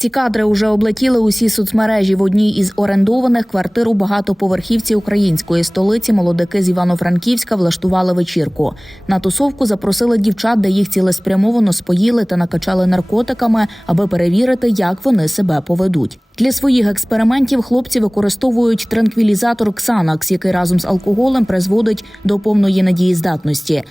Ці кадри уже облетіли усі соцмережі. В одній із орендованих квартир у багатоповерхівці української столиці молодики з Івано-Франківська влаштували вечірку. На тусовку запросили дівчат, де їх цілеспрямовано споїли та накачали наркотиками, аби перевірити, як вони себе поведуть. Для своїх експериментів хлопці використовують транквілізатор Ксанакс, який разом з алкоголем призводить до повної недієздатності.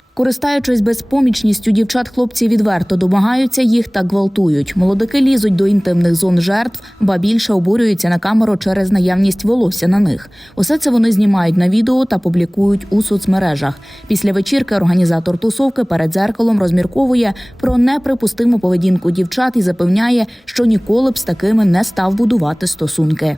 Користаючись безпомічністю дівчат, хлопці відверто домагаються їх та гвалтують. Молодики лізуть до інтимних зон жертв, ба більше обурюються на камеру через наявність волосся на них. Усе це вони знімають на відео та публікують у соцмережах. Після вечірки організатор тусовки перед дзеркалом розмірковує про неприпустиму поведінку дівчат і запевняє, що ніколи б з такими не став будувати стосунки.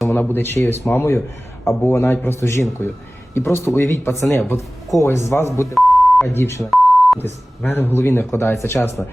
Вона буде чиєюсь мамою або навіть просто жінкою. І просто уявіть, пацани, от когось з вас буде дівчина. В мене в голові не вкладається, чесно.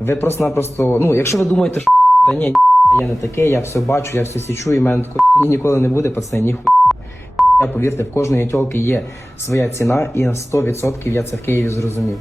Ви просто-напросто, ну, якщо ви думаєте, що та ні, я не такий, я все бачу, я все січу, і в мене такої ніколи не буде, пацани, ніхуя. Я повірте, в кожної тьолки є своя ціна, і на 100% я це в Києві зрозумів.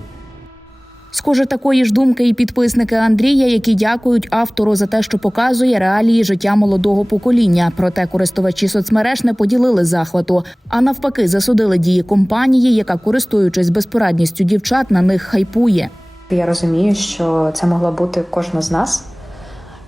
Схоже, такої ж думки і підписники Андрія, які дякують автору за те, що показує реалії життя молодого покоління. Проте користувачі соцмереж не поділили захвату, а навпаки, засудили дії компанії, яка, користуючись безпорадністю дівчат, на них хайпує. Я розумію, що це могла бути кожна з нас,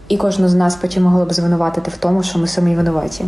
і кожна з нас потім могла б звинуватити в тому, що ми самі винуваті.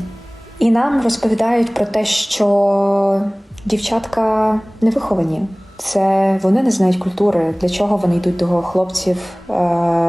І нам розповідають про те, що дівчатка не виховані. Це вони не знають культури, для чого вони йдуть до хлопців е,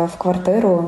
в квартиру,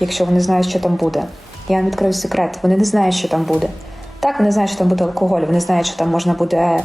якщо вони знають, що там буде. Я вам відкрию секрет, вони не знають, що там буде. Так, вони знають, що там буде алкоголь, вони знають, що там можна буде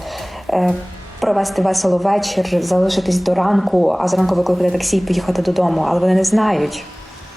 е, провести весело вечір, залишитись до ранку, а зранку викликати таксі і поїхати додому. Але вони не знають,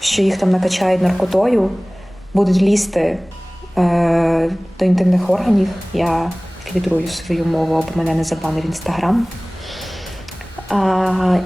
що їх там накачають наркотою, будуть лізти е, до інтимних органів. Я фільтрую свою мову, аби мене не забанив інстаграм.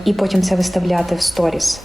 І потім це виставляти в сторіс.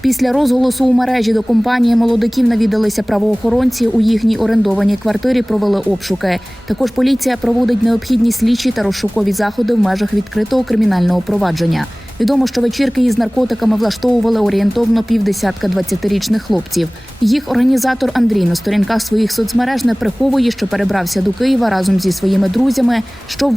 Після розголосу у мережі до компанії молодиків навідалися правоохоронці. У їхній орендованій квартирі провели обшуки. Також поліція проводить необхідні слідчі та розшукові заходи в межах відкритого кримінального провадження. Відомо, що вечірки із наркотиками влаштовували орієнтовно півдесятка 20-річних хлопців. Їх організатор Андрій на сторінках своїх соцмереж не приховує, що перебрався до Києва разом зі своїми друзями, щоб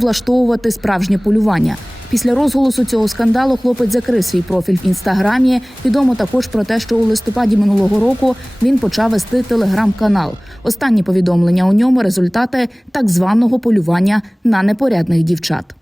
влаштовувати справжнє полювання. Після розголосу цього скандалу хлопець закрив свій профіль в інстаграмі. Відомо також про те, що у листопаді минулого року він почав вести телеграм-канал. Останні повідомлення у ньому результати так званого полювання на непорядних дівчат.